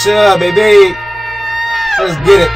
Chubb, baby. Let's get it.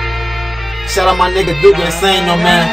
Shout out my nigga Duke Insane, no man.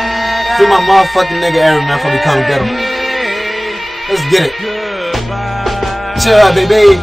Free my motherfucking nigga Aaron, man, before we come get him. Let's get it. Chubb, baby.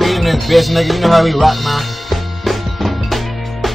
Me and this bitch, nigga. You know how we rock, man.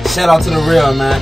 Shout out to the real, man.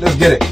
Let's get it.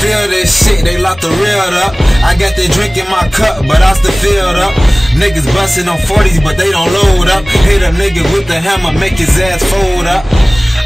Feel this shit, they lock the real up. I got the drink in my cup, but I still filled up. Niggas bustin' on 40s, but they don't load up. Hit a nigga with the hammer, make his ass fold up.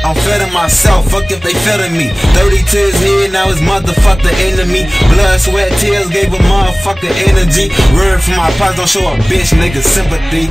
I'm feeding myself, fuck if they feeding me. 30 to his head, now his motherfucker enemy. Blood, sweat, tears gave a motherfucker energy. Word from my pops, don't show a bitch nigga sympathy.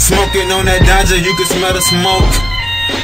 Smoking on that Dodger, you can smell the smoke.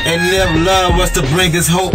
And if love was to bring us hope.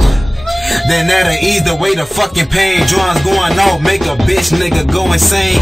Then that'll ease the weight of fucking pain. Drawings going off, make a bitch nigga go insane.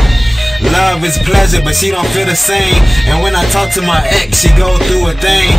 Love is pleasure, but she don't feel the same. And when I talk to my ex, she go through a thing.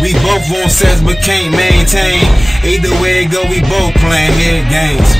We both want sex, but can't maintain. Either way it go, we both playing head games.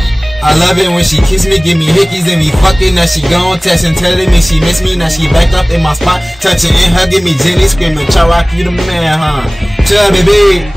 I love it when she kiss me, give me hickeys, and me fucking. Now she gone texting, telling me she miss me. Now she back up in my spot, touching and hugging me, Jenny screaming, "Chubb Rock you the man, huh?" Chubb, baby.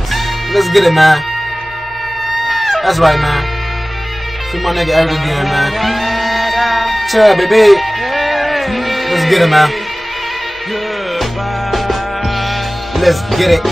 Let's get it, man. That's right, man. Free my nigga Eric again, man. Chubb, baby. Let's get it, man. Let's get it.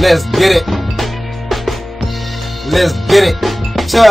Let's get it. Let's get it. Chill.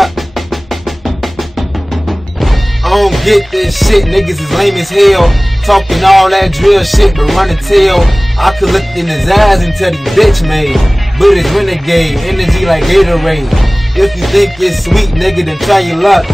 I don't get this shit. Niggas is lame as hell. Talking all that drill shit, but running tail. I could look in his eyes and tell the bitch made. It's renegade, energy like Gatorade. If you think it's sweet, nigga, then try your luck.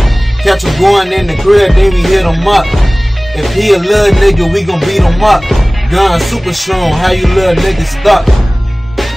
Catch him going in the crib, then we hit him up. If he a little nigga, we gon' beat him up. Gun super strong, how you little nigga stuck?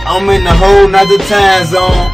I'm in a whole nother time zone.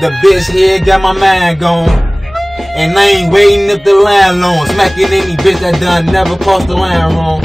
The bitch here got my mind gone. And I ain't waiting if the line long. Smacking any bitch that done never crossed the line wrong.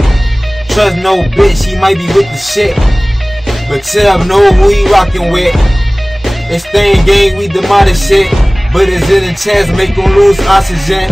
Trust no bitch, he might be with the shit. But Chubb know who he rockin' with. It's staying gang, we demolish shit. But it's in the chance, make him lose oxygen.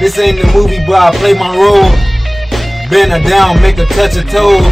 This ain't the movie, but I play my role. Bend her down, make her touch her toes.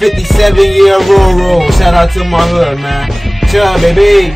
57 year roll roll. Shout out to my hood, man. Chubb, baby.